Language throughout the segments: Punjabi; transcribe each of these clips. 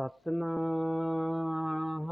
ਸਤਨਾਮ।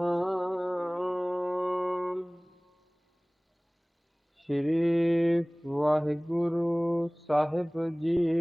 ਸ੍ਰੀ ਵਾਹਿਗੁਰੂ ਸਾਹਿਬ ਜੀ।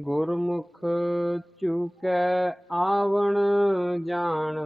ਗੁਰਮੁਖ ਚੁਕੈ ਆਵਣ ਜਾਣ।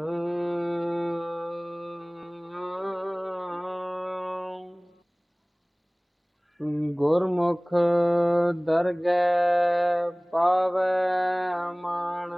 ਗੁਰਮੁਖ ਦਰਗਹਿ ਪਾਵੈ ਮਾਣ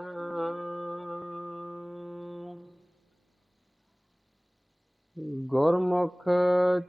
ਗੁਰਮੁਖ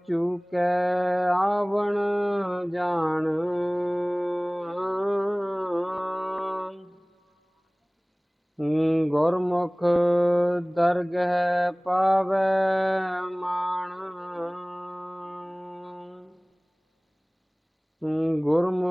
ਚੁਕੈ ਆਵਣ ਜਾਣ। ਗੁਰਮੁਖ ਦਰਗਹਿ ਪਾਵੈ ਮਾਣ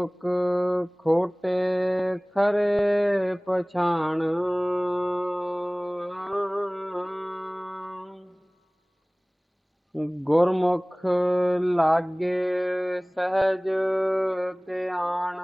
ਗੁਰਮੁਖ ਖੋਟੇ ਖਰੇ ਪਛਾਣ। ਗੁਰਮੁਖ ਲਾਗੇ ਸਹਿਜ ਧਿਆਨ।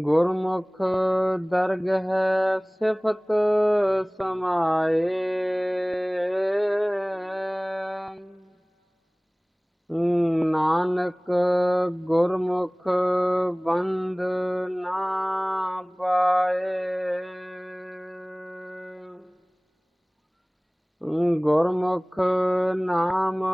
ਗੁਰਮੁਖ ਦਰਗ ਹੈ ਸਿਫਤ ਸਮਾਏ। ਨਾਨਕ ਗੁਰਮੁਖ ਬੰਦ ਨਾ ਪਾਏ। ਗੁਰਮੁਖ ਨਾਮ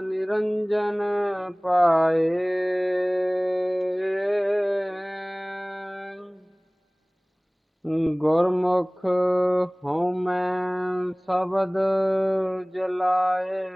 ਨਿਰੰਜਨ ਪਾਏ। ਗੁਰਮੁਖ ਹਉਮੈ ਸ਼ਬਦ ਜਲਾਏ।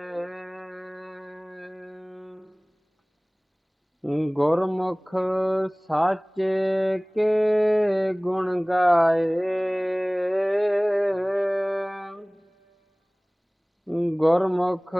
ਗੁਰਮੁਖ ਸਾਚੇ ਕੇ ਗੁਣ ਗਾਏ। ਗੁਰਮੁਖ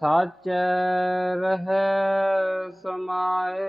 ਸਾਚੈ ਰਹਿ ਸਮਾਏ।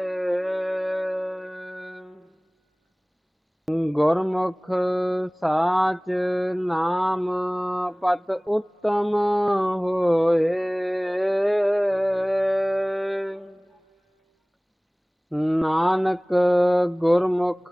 ਗੁਰਮੁਖ ਸਾਚ ਨਾਮ ਪਤ ਉਤਮ ਹੋਏ। ਨਾਨਕ ਗੁਰਮੁਖ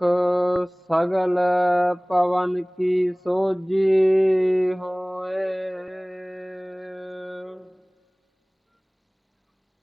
ਸਗਲ ਪਵਨ ਕੀ ਸੋਜੀ ਹੋਏ।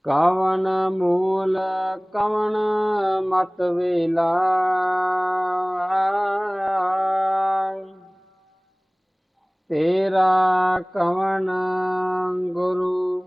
ਕਵਨ ਮੂਲ ਕਵਨ ਮਤ ਵੇਲਾ ਤੇਰਾ ਕਵਨ ਗੁਰੂ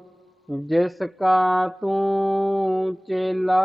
ਜਿਸ ਕਾ ਤੂੰ ਚੇਲਾ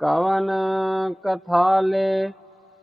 ਕਵਨ ਕਥਾਲੇ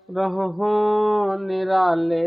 ਰਹੋ ਨਿਰਾਲੇ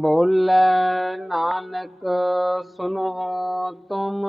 ਬੋਲੇ ਨਾਨਕ ਸੁਨੋ ਤੁਮ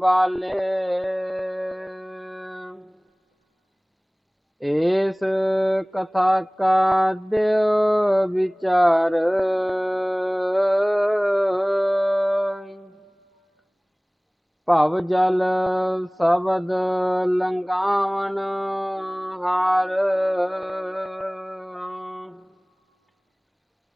ਬਾਲੇ ਇਸ ਕਥਾ ਕਾ ਦਿਓ ਵਿਚਾਰ। ਭਵ ਜਲ ਸ਼ਬਦ ਲੰਗਾਵਨ ਹਾਰ।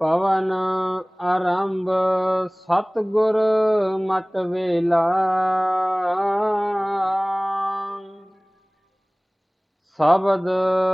ਪਵਨ ਆਰੰਭ ਸਤਗੁਰ ਮਤ ਵੇਲਾ। ਸ਼ਬਦ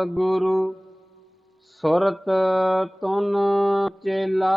ਗੁਰੂ ਸੁਰਤ ਤੁਨ ਚੇਲਾ।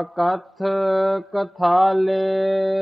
ਅਕਥ ਕਥਾਲੇ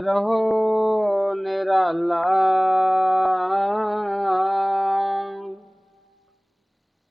ਰਹੋ ਨਿਰਾਲਾ।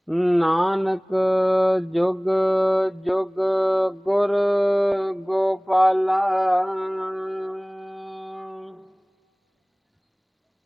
ਨਾਨਕ ਜੁਗ ਜੁਗ ਗੁਰ ਗੋਪਾਲਾ।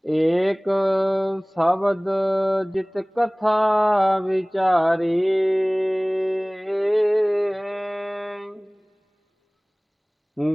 ਏਕ ਸ਼ਬਦ ਜਿਤ ਕਥਾ ਵਿਚਾਰੀ।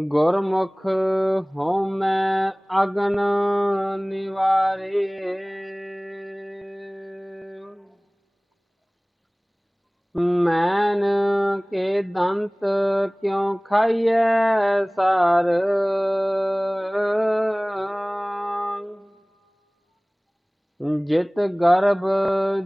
ਗੁਰਮੁਖ ਹਉਮੈ ਅਗਨ ਨਿਵਾਰੇ। ਮੈਨ ਕੇ ਦੰਤ ਕਿਉ ਖਾਈਐ ਸਾਰ? ਜਿਤ ਗਰਭ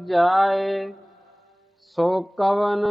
ਜਾਏ, ਸੋ ਕਵਨ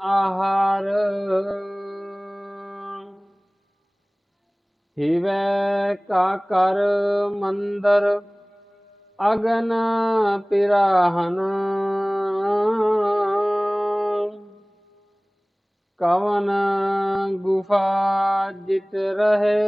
ਆਹਾਰ। ਹਿਵੈ ਕਾ ਕਰ ਮੰਦਰ, ਅਗਨ ਪਿਰਾਹਨ। ਕਵਨ ਗੁਫਾ ਜਿਤ ਰਹੇ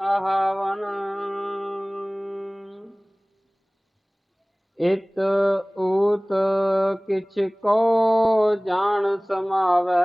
ਆਹਵਨ। ਇਤ ਊਤ ਕਿਛ ਕੋ ਜਾਣ ਸਮਾਵੈ।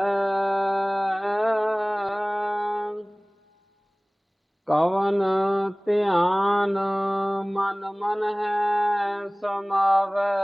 ਕਵਨ ਧਿਆਨ ਮਨ ਮਨ ਹੈ ਸਮਾਵੈ।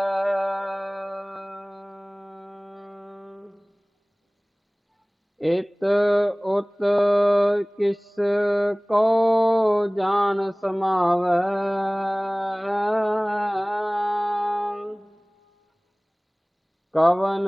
ਇਤ ਉਤ ਕਿਸ ਕੋ ਜਾਣ ਸਮਾਵੈ। ਕਵਨ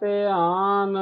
ਧਿਆਨ,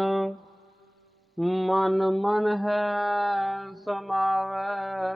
ਮਨ ਮਨ ਹੈ ਸਮਾਵੈ।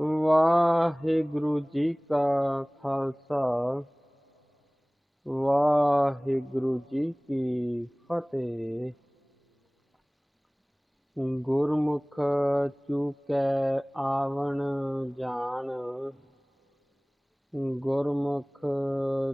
ਵਾਹਿਗੁਰੂ ਜੀ ਕਾ ਖਾਲਸਾ, ਵਾਹਿਗੁਰੂ ਜੀ ਕੀ ਫਤਿਹ। ਗੁਰਮੁਖ ਚੁਕੈ ਆਵਣ ਜਾਣ। ਗੁਰਮੁਖ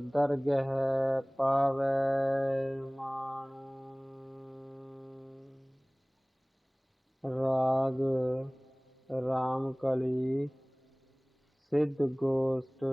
ਦਰਗਹ ਪਾਵੈ ਮਾਨ। ਰਾਗ ਰਾਮ ਕਲੀ ਸਿੱਧ ਗੋਸਟ।